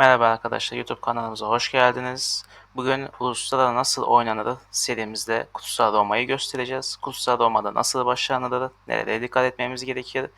Merhaba arkadaşlar, YouTube kanalımıza hoş geldiniz. Bugün Uluslararası Nasıl Oynanır serimizde Kutsal Roma'yı göstereceğiz. Kutsal Roma'da nasıl başlanılır, nerelere dikkat etmemiz gerekir,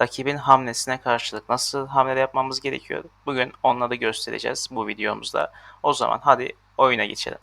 rakibin hamlesine karşılık nasıl hamleler yapmamız gerekiyor. Bugün onları göstereceğiz bu videomuzda. O zaman hadi oyuna geçelim.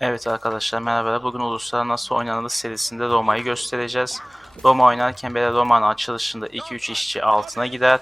Evet arkadaşlar merhabalar. Bugün Uluslararası Nasıl Oynanır serisinde Roma'yı göstereceğiz. Roma oynarken böyle Roma'nın açılışında 2-3 işçi altına gider.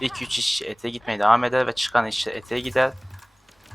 2-3 işçi ete gitmeye devam eder ve çıkan işçi ete gider.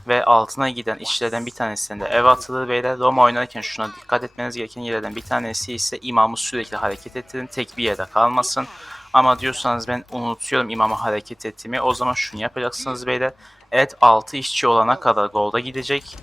Ve altına giden işçilerden bir tanesinde ev atılır beyler. Roma oynarken şuna dikkat etmeniz gereken yerlerden bir tanesi ise imamı sürekli hareket ettirin. Tek bir yerde kalmasın. Ama diyorsanız ben unutuyorum imamı hareket ettiğimi. O zaman şunu yapacaksınız beyler. Et 6 işçi olana kadar golda gidecek.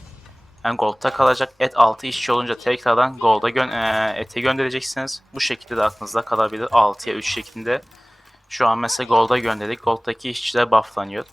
Yani gold'da kalacak. Et 6 işçi olunca tekrardan golda gö ete göndereceksiniz. Bu şekilde de aklınızda kalabilir. 6'ya 3 şeklinde. Şu an mesela Gold'a gönderdik. Gold'daki işçiler bufflanıyor.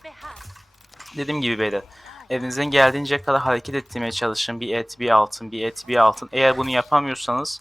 Dediğim gibi beyler. Elinizden geldiğince kadar hareket ettirmeye çalışın. Bir et, bir altın, bir et, bir altın. Eğer bunu yapamıyorsanız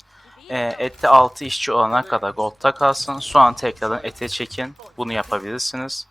e, ette 6 işçi olana kadar Gold'da kalsın. Sonra tekrardan ete çekin. Bunu yapabilirsiniz.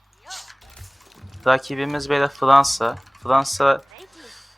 Rakibimiz beyler Fransa. Fransa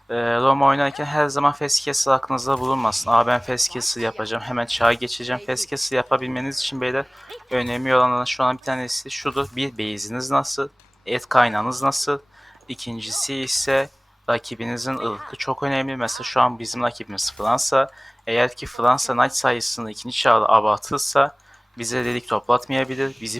e, Roma oynarken her zaman Feskesi aklınızda bulunmasın. Aa ben Feskesi yapacağım. Hemen çağa geçeceğim. Feskesi yapabilmeniz için beyler önemli olanlardan şu an bir tanesi şudur. Bir, base'iniz nasıl? Et kaynağınız nasıl? İkincisi ise rakibinizin ırkı çok önemli. Mesela şu an bizim rakibimiz Fransa. Eğer ki Fransa Knight sayısını ikinci çağda abartırsa bize delik toplatmayabilir, bizi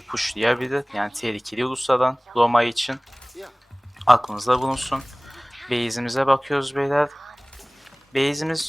pushlayabilir. Yani tehlikeli uluslardan Roma için aklınızda bulunsun. Base'imize bakıyoruz beyler. Base'imiz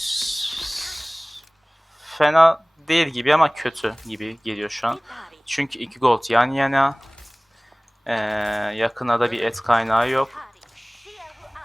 fena değil gibi ama kötü gibi geliyor şu an. Çünkü iki gold yan yana. Ee, yakına da bir et kaynağı yok.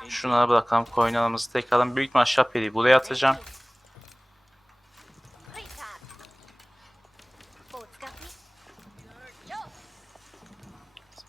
Şunlara bırakalım coin'larımızı tekrardan büyük ihtimal şapeli buraya atacağım.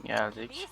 Geldik.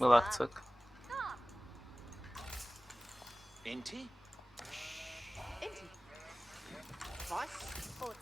Bıraktık. Inti? Was? Ja, in Bewegung.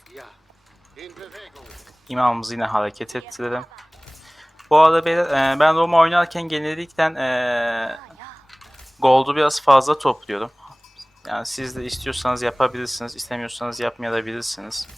İmamımızı yine hareket ettirelim. Bu arada beyler, e, ben Roma oynarken genellikle e, gold'u biraz fazla topluyorum. Yani siz de istiyorsanız yapabilirsiniz, istemiyorsanız yapmayabilirsiniz.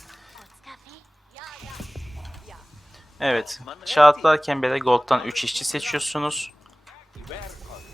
Evet, çağ atlarken böyle gold'dan 3 işçi seçiyorsunuz.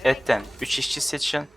Etten 3 işçi seçin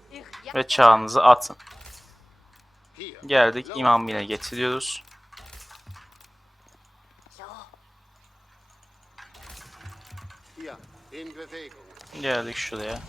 ve çağınızı atın. Geldik, imam yine getiriyoruz. Geldik şuraya.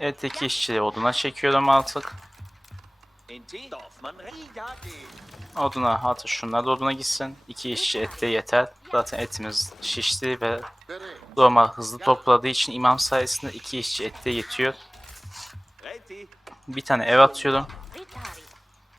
Etteki işçileri oduna çekiyorum artık. Oduna atın şunlar da oduna gitsin. İki işçi ette yeter. Zaten etimiz şişti ve. Roma hızlı topladığı için imam sayesinde iki işçi ette yetiyor. Bir tane ev atıyorum.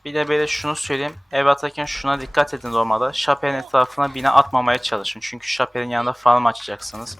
Bir de böyle şunu söyleyeyim. Ev atarken şuna dikkat edin Roma'da. Şapelin etrafına bina atmamaya çalışın. Çünkü şapelin yanında farm açacaksınız.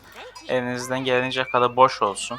Elinizden gelince kadar boş olsun.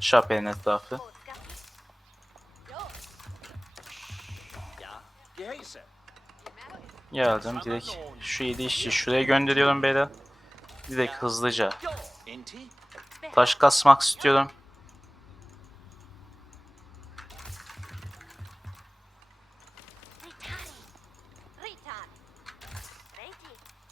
Şapelin etrafı. Geldim direkt şu 7 işçi şuraya gönderiyorum beyler. Direkt hızlıca taş kasmak istiyorum.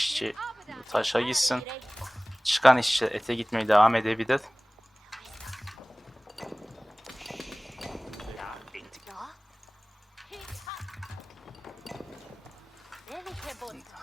İşçi taşa gitsin. Çıkan işçi ete gitmeye devam edebilir.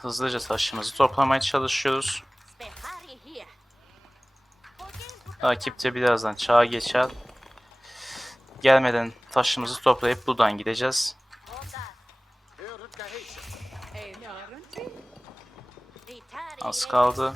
Hızlıca taşımızı toplamaya çalışıyoruz. Takipte birazdan çağa geçer. Gelmeden taşımızı toplayıp buradan gideceğiz. Az kaldı.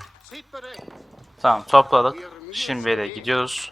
Tamam topladık. Şimdi böyle gidiyoruz.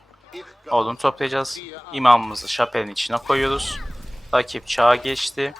Odun toplayacağız. İmamımızı şapelin içine koyuyoruz. Rakip çağa geçti.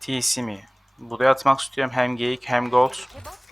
TC mi? Buraya atmak istiyorum. Hem geyik hem gold.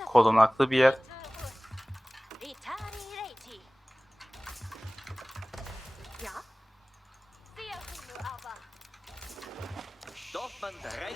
Korunaklı bir yer.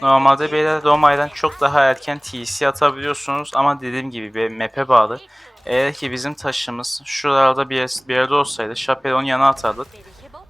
Normalde beyler Roma'dan çok daha erken TC atabiliyorsunuz ama dediğim gibi bir map'e bağlı. Eğer ki bizim taşımız şuralarda bir, bir yerde olsaydı Chaperon'un yana atardık.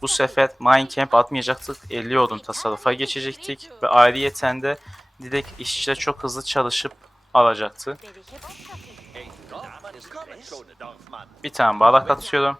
Bu sefer Mine Camp atmayacaktık. 50 yolun tasarrufa geçecektik ve ayrıyeten de direkt işçiler çok hızlı çalışıp alacaktı. Bir tane balak atıyorum.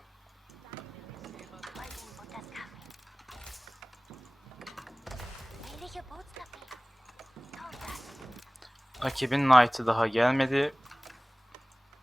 Rakibin Knight'ı daha gelmedi.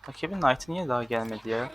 Rakibin Knight'ı niye daha gelmedi ya?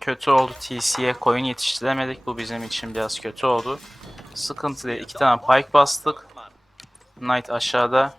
Kötü oldu TC'ye koyun yetiştiremedik. Bu bizim için biraz kötü oldu. Sıkıntı değil. İki tane pike bastık. Knight aşağıda.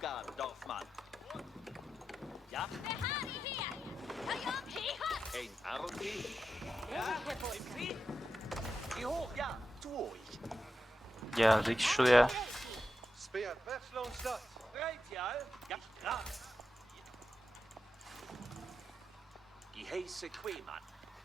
Geldik şuraya.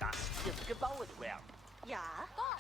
Das wird gebaut werden. Ja, ja?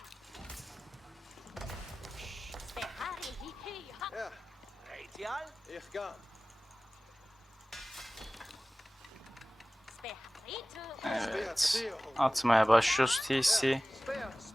ich. Evet. Atmaya başlıyoruz TC.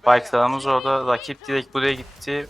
Bike'larımız orada. Rakip direkt buraya gitti.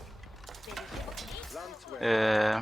Ee,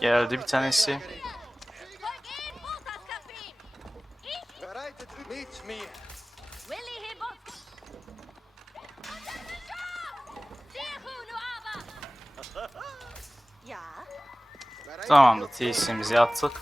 geldi bir tanesi. Tamamdır TC'mizi attık.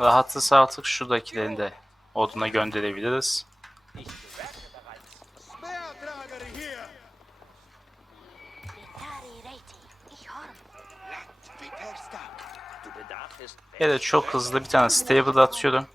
Rahatız artık şuradakilerini de oduna gönderebiliriz. Da çok hızlı bir tane stable atıyorum.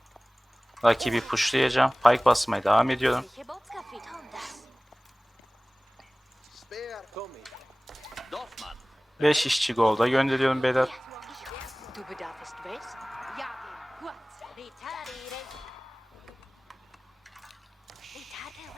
Rakibi pushlayacağım. Pike basmaya devam ediyorum. 5 işçi golda gönderiyorum beyler.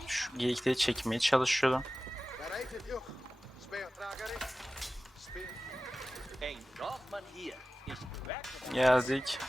Şu geyikleri çekmeye çalışıyorum. Geldik.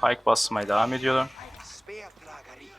Pike basmaya devam ediyorum. Speerdrager hier.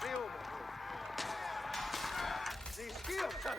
Filmen. Sie skierten.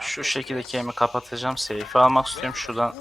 Şu şekilde kelime kapatacağım. Safe'i almak istiyorum. Şuradan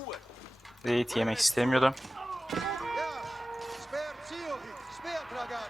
raid yemek istemiyorum. Ja. Speer, Ziogi. Speerdrager.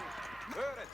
Höret,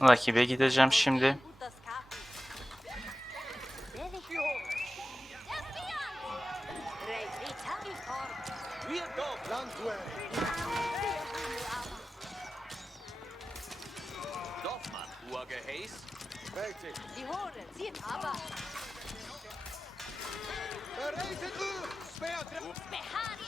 Rakibe gideceğim şimdi.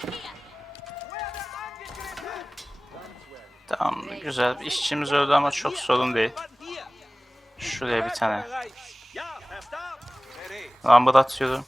Wir Tamam güzel. İşçimiz öldü ama çok sorun değil. Şuraya bir tane Bereit. Ja, verstanden. Bereit. lamba atıyorum.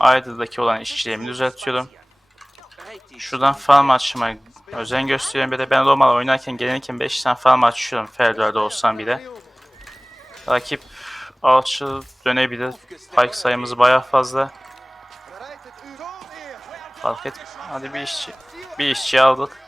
Aydır'daki olan işçilerimi düzeltiyorum. Şuradan farm açma özen gösteriyorum. Bir de ben normal oynarken gelirken 5 tane farm açıyorum. Ferdwell'de olsam bile. Rakip alçı dönebilir. Pike sayımız bayağı fazla. Fark et. Hadi bir işçi. Bir işçi aldık.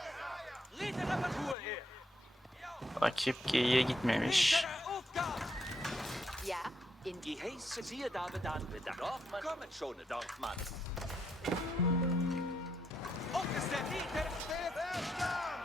Rakip G'ye gitmemiş. Ja, in die Haste siehe da bedan bedan. Dorfmann, kommen schon, Dorfmann. Und ist der Dieter steht Erstand!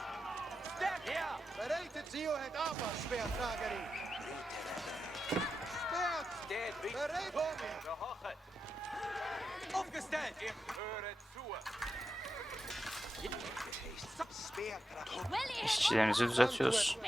Stärk her! Bereitet sie oh, euch ab, Schwertragerin! Stärk! Steht wie Bereit! Gehochet! Aufgestellt! Ihr höret zu! İşçilerimizi düzeltiyoruz.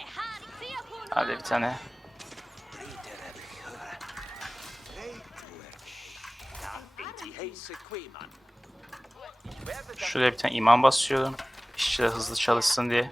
Hadi bir tane. Şuraya bir tane imam basıyorum. İşçiler hızlı çalışsın diye.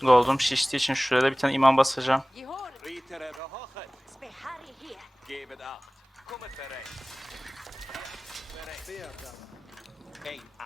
Gold'um şiştiği için şuraya da bir tane imam basacağım.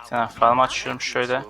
Tane farm açıyorum şöyle.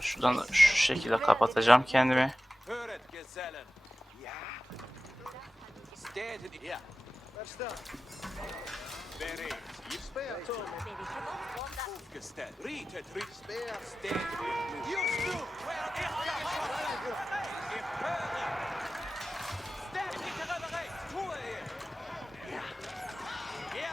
Şuradan da şu şekilde kapatacağım kendimi.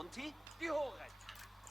Conti? Die horen.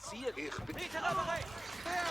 Zier. Ik ben... Pieter Niet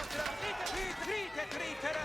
Pieter, Pieter, Pieter, Pieter.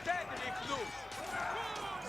Stedelijk loop.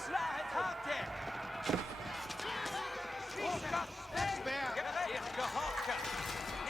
Sla het hart in. Hokken. Eerke gehokken.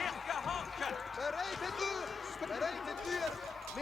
Eerke gehokken. Bereid het uur. Bereid het uur.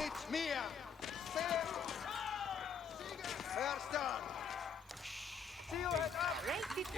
Niet meer. Zeer. Verstaan. Zie je het af. Dit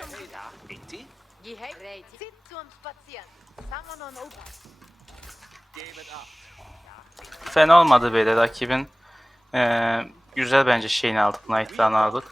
dan Reit dit zum Spazieren. Sammer non opa. Gebet acht. Fena olmadı böyle rakibin. Ee, güzel bence şeyini aldık. Knight'larını aldık.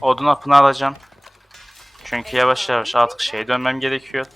Odun apını alacağım. Çünkü yavaş yavaş artık şeye dönmem gerekiyor.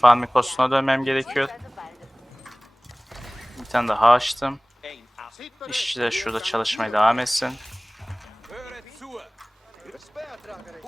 Farmikosuna dönmem gerekiyor. Bir tane daha açtım. İşçiler şurada çalışmaya devam etsin.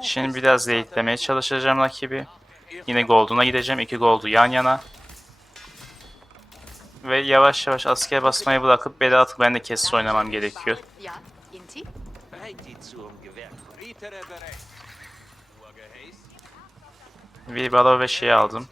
Şimdi biraz late'lemeye çalışacağım rakibi. Yine Gold'una gideceğim. İki Gold'u yan yana. Ve yavaş yavaş asker basmayı bırakıp beni artık ben de kes oynamam gerekiyor. Ja, Inti. Bereit die zum Gewehr. Rietere bereit. Urgeheist. Bir balo ve şey aldım.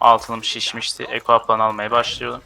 Altınım şişmişti. Eko aplan almaya başlıyorum.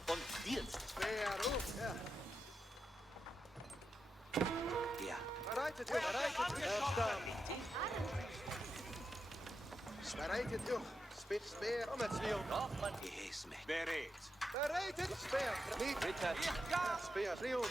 Spitzspeer om het sneeuw. Hoffmann. Gehees me. Bereid. Bereid het speer. Niet. Ritter. Hmm, ik ga. Speer sneeuw.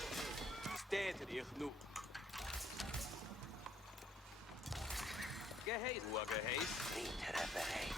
Steten ich nu. Gehees. Hoe gehees? Ritter bereid.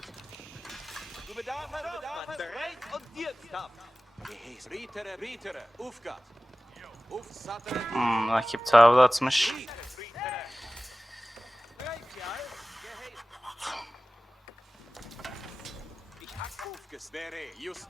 Du bedarf er bedarf Bereid und Dienstab. Gehees. Ritter, Ritter. Ufgat. Uf satere. Hmm, rakip tavla atmış. Ritter.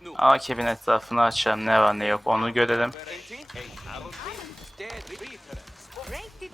Nu. Rakibin etrafını açalım. Ne var ne yok onu görelim.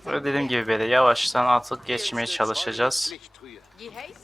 Böyle dediğim gibi böyle yavaştan artık geçmeye çalışacağız.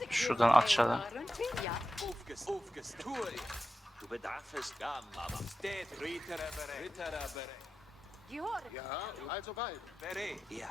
Şuradan açalım. Ja. Also bald. Ja,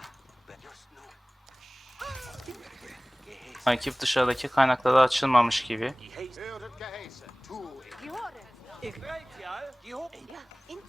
just nu. Rakip dışarıdaki kaynaklara açılmamış gibi.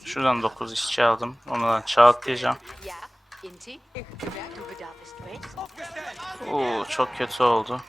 Şuradan 9 işçi aldım. Onlardan çağatlayacağım. Oo çok kötü oldu.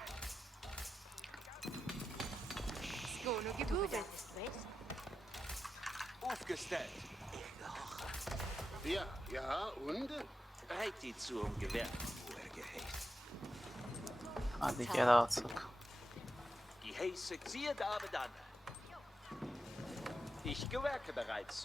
Ja, ja, und? Bereit die zum Gewehr. Hadi gel artık.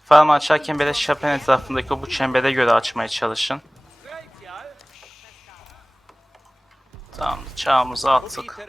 Farmı açarken böyle şapen etrafındaki o bu çembere göre açmaya çalışın. Tamam çağımızı attık.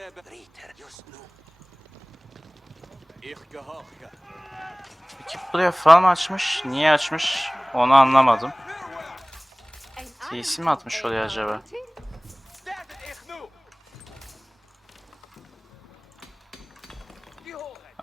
Ekip buraya farm açmış. Niye açmış? Onu anlamadım. TC mi atmış oraya acaba?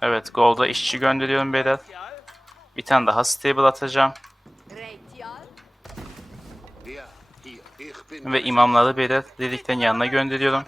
Evet Gold'a işçi gönderiyorum beyler. Bir tane daha stable atacağım. Ve imamları beyler dedikten yanına gönderiyorum.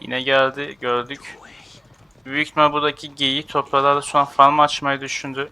Yine geldi gördük. Büyük ihtimal buradaki geyiği topralarda sonra farm açmayı düşündü.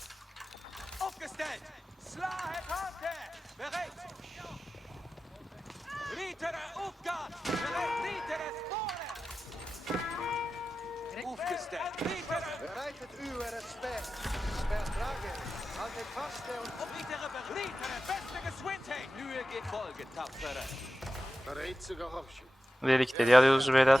Arıyoruz beyler.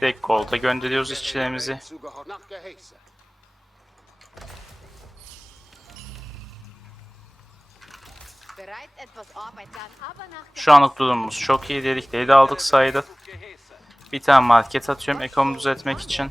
Direkt Gold'a gönderiyoruz işçilerimizi. Bereit zu gehorchen. Nach Geheiße. Bereit, etwas Arbeit dann, aber nach Şu anlık durumumuz çok iyi. Dedikleri de aldık sayıda. Bir tane market atıyorum ekonomi düzeltmek için.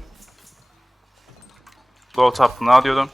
Gold tapını alıyorum.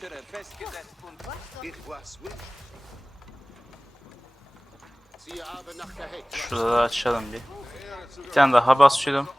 Şurada açalım bir. Bir tane daha basıyorum.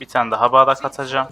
Bir tane daha bardak atacağım.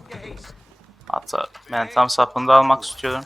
Hatta ben tam sapını da almak istiyorum.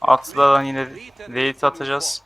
Altılardan yine delete atacağız.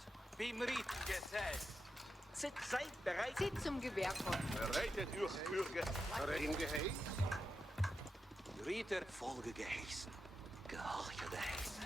Ritter, Folge geheißen. Gehorche geheißen.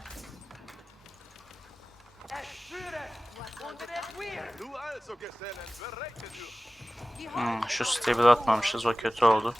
Hmm, şu stable atmamışız o kötü oldu.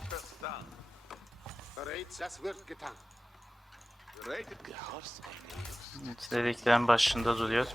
Dediklerin başında duruyor.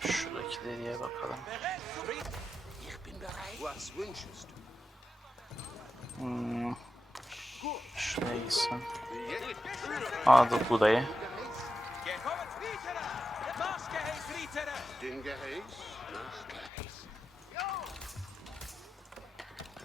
Şuradaki deliğe bakalım. Hmm. Şuraya gitsin. Aldık Geheiß.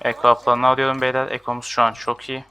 Eko uplarını alıyorum beyler. Ekomuz şu an çok iyi.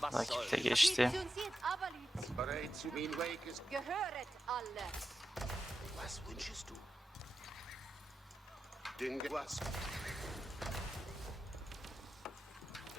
Was Rakip de geçti. Positioniert aber Lied. Bereit zu mein Weg ist. Gehöret alle. Was wünschest du? Den Ge was?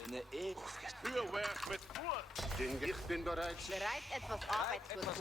Eine E. Feuerwerk mit Furt. Den ich bin bereit. Bereit, etwas Arbeit zu tun.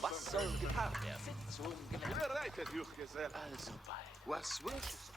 Was soll getan werden? Sitzung gelernt. Bereitet, Gesellen. Also bei Was wünschest du?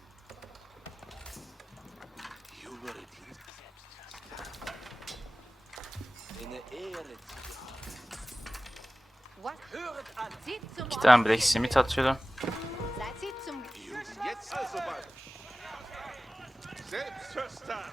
jüngere Dienst selbst. Eine Ehre zu haben. Was? Höret an. Zieht zum İki tane Black Smith atıyorum. Zieht zum Jetzt also bald. Selbstverstand.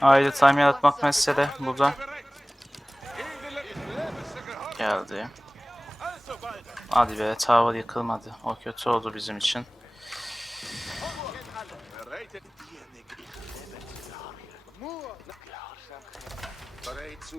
Aile time yaratmak mesele burada. Geldi. Hadi be tower yıkılmadı. O kötü oldu bizim için. Bereit zu.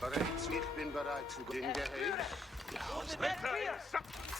Bereit zu, ich bin bereit zu den Geheiß.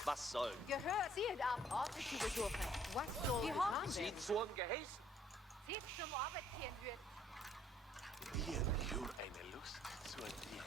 Was soll? Gehör, zieht ab, Orte zu besuchen. Was soll die Hoffnung? Sie zum geheißen? Zieht zum Arbeitieren wird. Wir nur eine Lust zu dienen.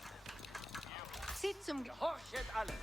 Zieht zum Ge Horchet alle.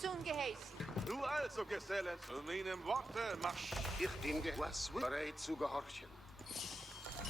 Zum Geheißen. Du also, Gesellen, zu meinem Worte mach. Ich bin was bereit zu gehorchen.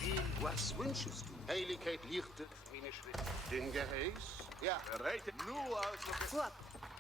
Wie, was wünschest du? Heiligkeit lichte meine Schritt. Den Geheiß? Ja. Bereit. Nur also. Gut,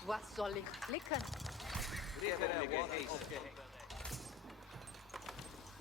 was soll ich klicken? Ritter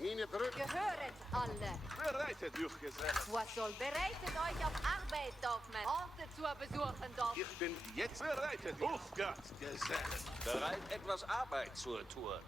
Meine Brücke. Gehöret alle. Bereitet, durch Gesellen. Was soll bereitet euch auf Arbeit, Dogmen? Orte zu besuchen, doch. Ich bin jetzt bereitet. Hofgott, Gesellen. Bereit, etwas Arbeit zu tun.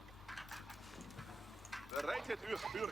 Bereitet, durch für.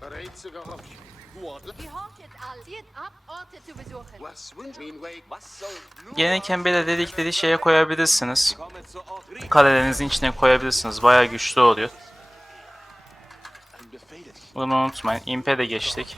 Bereit zu gehorchen. Gehorchet all. Zieht ab, Orte zu besuchen. Was wünscht mein Weg? Was soll nur Genelken böyle dedikleri şeye koyabilirsiniz. zur? Kalelerinizin içine koyabilirsiniz. Bayağı güçlü oluyor. Bunu unutmayın. Imp'e de geçtik.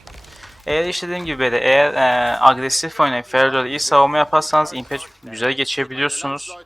Eğer işte dediğim gibi böyle eğer e, agresif oynayıp Ferdo'da iyi savunma yaparsanız Imp'e güzel geçebiliyorsunuz.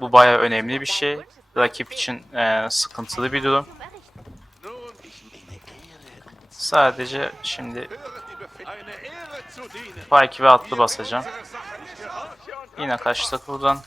Bu bayağı önemli bir şey. Rakip için e, sıkıntılı bir durum. Sadece şimdi. Pike ve atlı basacağım. Yine kaçtık buradan.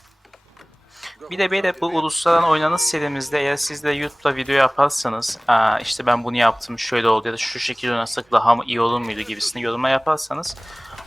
Bir de böyle bu uluslararası oynanış serimizde eğer siz de YouTube'da video yaparsanız "Aa, işte ben bunu yaptım şöyle oldu ya da şu şekilde oynasak daha mı iyi olur muydu gibisini yoruma yaparsanız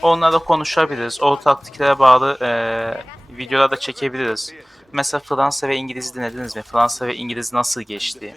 onlarla konuşabiliriz. O taktiklere bağlı eee videolar da çekebiliriz. Mesela Fransa ve İngiliz dinlediniz mi? Fransa ve İngiliz nasıl geçti?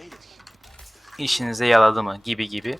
İşinize yaradı mı? Gibi gibi.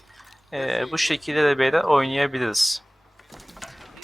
Eee, bu şekilde de böyle oynayabiliriz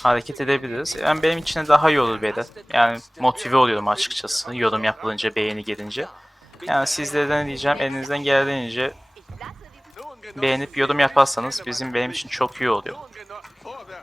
hareket edebiliriz. Yani benim için daha iyi olur böyle. Yani motive oluyorum açıkçası yorum yapılınca, beğeni gelince. Yani sizlerden diyeceğim elinizden geldiğince beğenip yorum yaparsanız bizim benim için çok iyi oluyor.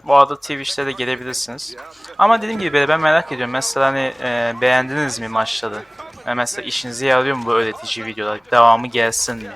Bu arada Twitch'te de gelebilirsiniz. Ama dediğim gibi ben merak ediyorum. Mesela hani e, beğendiniz mi maçları? E, mesela işinize yarıyor mu bu öğretici videolar? Devamı gelsin mi?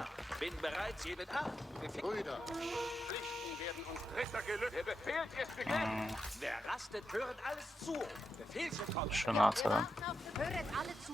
Şunu atalım.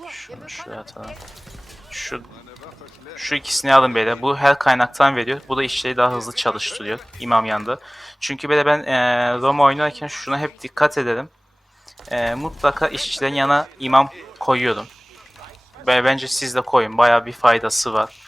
Şunu bekommen atalım. Şu şu ikisini alın böyle. Bu her kaynaktan veriyor. Bu da işleri daha hızlı çalıştırıyor imam yanında. Çünkü böyle ben e, Roma oynarken şuna hep dikkat ederim. E, mutlaka işçilerin yana imam koyuyorum. Ve bence siz de koyun. Bayağı bir faydası var.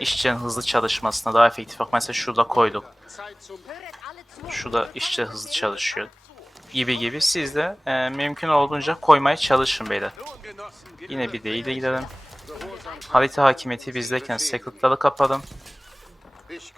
İşçilerin hızlı çalışmasına daha efektif. Bak mesela şurada koyduk. Şurada işçi hızlı çalışıyor. Gibi gibi siz de e, mümkün olduğunca koymaya çalışın beyler. Yine bir değil de gidelim. Harita hakimiyeti bizdeyken secretları kapadım. Ich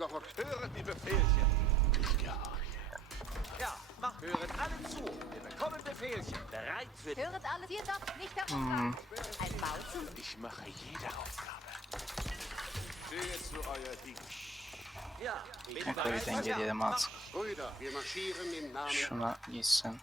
marschieren im Namen. Şuna gitsin.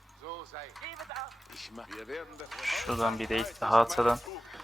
Şuradan bir raid daha atalım.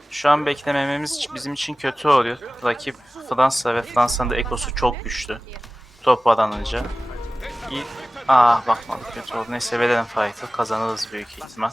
Şu an beklemememiz bizim için kötü oluyor. Rakip Fransa ve Fransa'nın da ekosu çok güçlü. Toparlanınca. İyi. Aa bakmadık kötü oldu. Neyse verelim fight'ı. Kazanırız büyük ihtimal.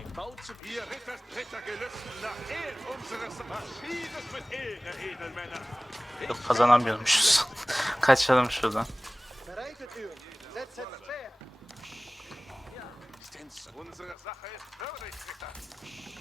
Ein Bau zu... Ihr Ritter, Ritter gelüsten nach Ehren unseres Marschieres mit Ehre, Edelmänner. Yok kazanamıyormuşuz. Kaçalım şuradan. Bereitet ihr, setzt Speer. Unsere Sache ist würdig, Ritter.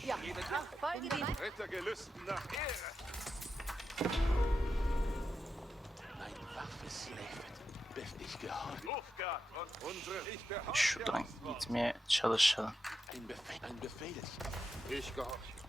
Ja, folge dem Ritter gelüsten nach Ehre. Mein Waffe schläft. Şuradan gitmeye çalışalım.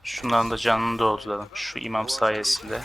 Şundan da canını dolduralım. Şu imam sayesinde.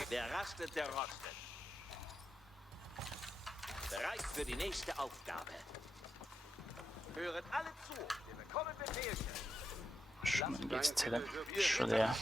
Şunu getirelim. Şuraya.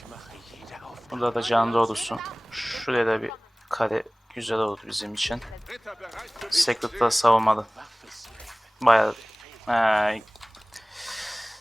Burada da can doğrusu. Şuraya da bir kare güzel oldu bizim için. Secret'ta schläft. Bayağı eee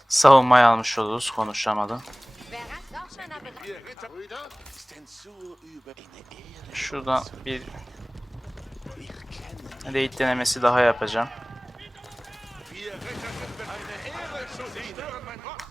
savunmayı almış oluruz. Konuşamadım. Şuradan bir raid denemesi daha yapacağım.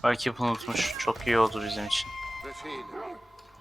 Rakip unutmuş. Çok iyi oldu bizim için.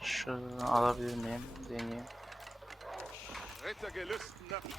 Şuradan alabilir miyim? Deneyeyim. Ritter gelüsten nach ein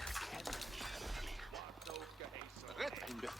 Befehl.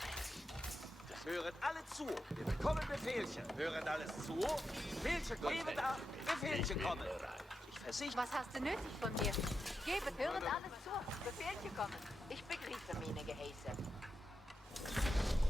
Hören alle zu. Wir bekommen Befehlchen. Hören alles zu. Befehlchen kommen. Gebet ab. Befehlchen kommen. Ich versichere... Was hast du nötig von mir? Gebet, höret alles zu. Befehlchen kommen. Ich begrüße meine Geheiße.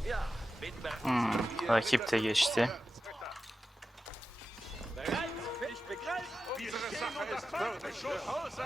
Ja, bin. Hmm, rakip de geçti.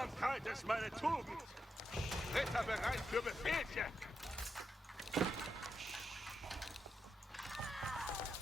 Gehorsamkeit ist meine Tugend. Ritter bereit für Befehlchen.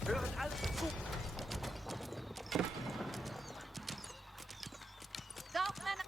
Hören alles zu.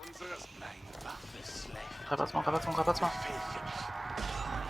Unseres... Meine Waffe. Kapatma kapatma kapatma.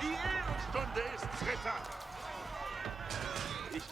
Die Ehrenstunde ist Ritter. Ich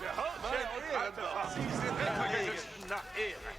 Ehrenwort. Sie sind Rittergelüsten nach Ehre.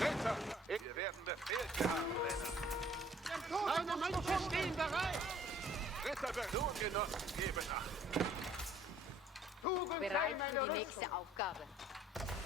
Ritter, werden Befehl gehabt, Männer. Meine Mönche stehen bereit! Ritter Belohngenossen geben Acht. Tugend sei Bereit für die Rüstung. nächste Aufgabe.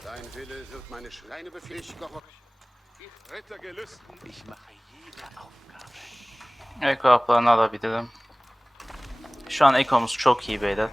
Dein Wille wird meine Schreine befehlen. Ich gehorche. Ich Rittergelüsten. Ich mache jede Aufgabe. Eko haplarını alabilirim. Şu an ekomuz çok iyi beyler.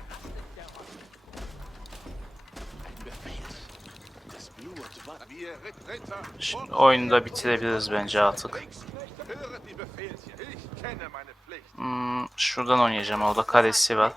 Şimdi oyunu da bitirebiliriz bence artık. Hmm, şuradan oynayacağım. Orada kalesi var.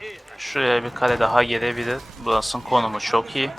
Ehre. Şuraya bir kale daha gelebilir. Burasının konumu çok iyi.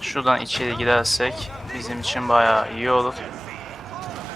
Şuradan içeri girersek bizim için bayağı iyi olur.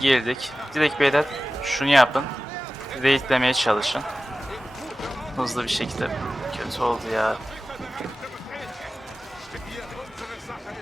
Girdik. Direkt beyler şunu yapın. Raidlemeye çalışın. Hızlı bir şekilde. Kötü oldu ya. Hier unsere Sache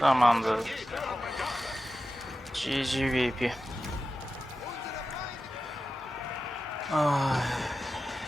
Tamamdır. GGVP.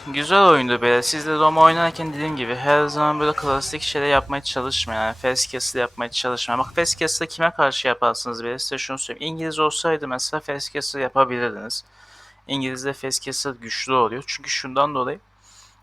Güzel oyundu böyle. Siz de Roma oynarken dediğim gibi her zaman böyle klasik şeyler yapmaya çalışmayın. Yani fast castle yapmaya çalışmayın. Bak fast castle kime karşı yaparsınız böyle size şunu söyleyeyim. İngiliz olsaydı mesela fast castle yapabilirdiniz. İngiliz'de fast castle güçlü oluyor. Çünkü şundan dolayı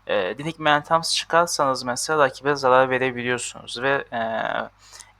e, Dinik Mentams çıkarsanız mesela rakibe zarar verebiliyorsunuz ve e,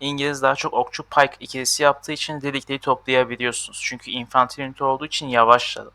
İngiliz daha çok okçu pike ikilisi yaptığı için dedikleri toplayabiliyorsunuz. Çünkü infantry ünite olduğu için yavaşlar.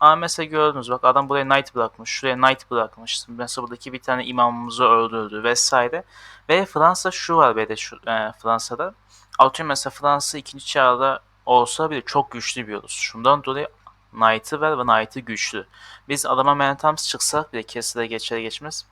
Ama mesela gördünüz bak adam buraya knight bırakmış, şuraya knight bırakmış. Mesela buradaki bir tane imamımızı öldürdü vesaire. Ve Fransa şu var böyle şu e, Fransa'da. Atıyorum mesela Fransa 2. çağda olsa bile çok güçlü bir ulus. Şundan dolayı Knight'ı ver ve Knight'ı güçlü. Biz adama Mentams çıksak bile kesile geçer geçmez.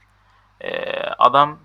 e, adam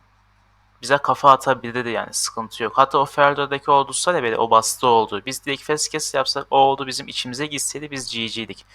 bize kafa atabilirdi yani sıkıntı yok. Hatta o Ferdor'daki olduysa da böyle o bastı oldu. Biz direkt kes yapsak o oldu bizim içimize gitseydi biz GG'dik.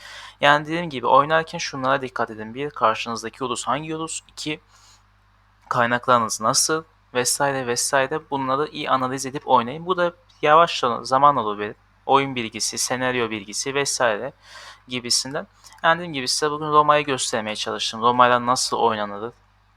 Yani dediğim gibi oynarken şunlara dikkat edin. Bir karşınızdaki ulus hangi ulus? İki kaynaklarınız nasıl? Vesaire vesaire bunları iyi analiz edip oynayın. Bu da yavaş zaman olur. Oyun bilgisi, senaryo bilgisi vesaire gibisinden. Yani dediğim gibi size bugün Roma'yı göstermeye çalıştım. Roma'yla nasıl oynanır?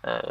Ee,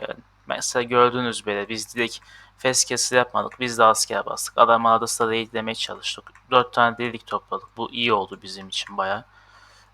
mesela gördüğünüz böyle biz direkt castle yapmadık. Biz de asker bastık. Adam adasında raidlemeye çalıştık. Dört tane delilik topladık. Bu iyi oldu bizim için baya.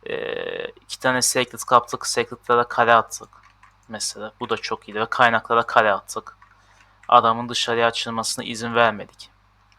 Ee, iki tane secret kaptık. Secret'lara kale attık. Mesela bu da çok iyiydi. Ve kaynaklara kale attık. Adamın dışarıya açılmasına izin vermedik.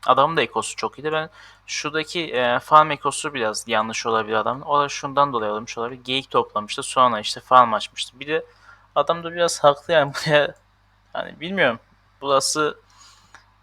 Adamın da ekosu çok iyiydi. Ben şuradaki e, farm ekosu biraz yanlış olabilir adamın. O da şundan dolayı olmuş olabilir. Geyik toplamıştı. Sonra işte farm açmıştı. Bir de adam da biraz haklı yani buraya hani bilmiyorum. Burası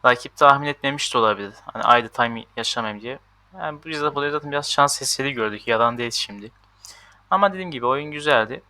rakip tahmin etmemiş de olabilir. Hani aynı time yaşamayayım diye. Yani biz de buraya zaten biraz şans eseri gördük. Yalan değil şimdi. Ama dediğim gibi oyun güzeldi.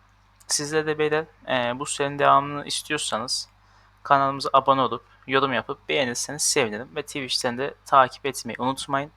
Sizler de beyler e, bu serinin devamını istiyorsanız kanalımıza abone olup yorum yapıp beğenirseniz sevinirim. Ve Twitch'ten de takip etmeyi unutmayın.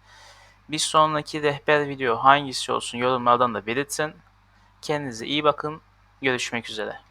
Bir sonraki rehber video hangisi olsun yorumlardan da belirtin. Kendinize iyi bakın. Görüşmek üzere.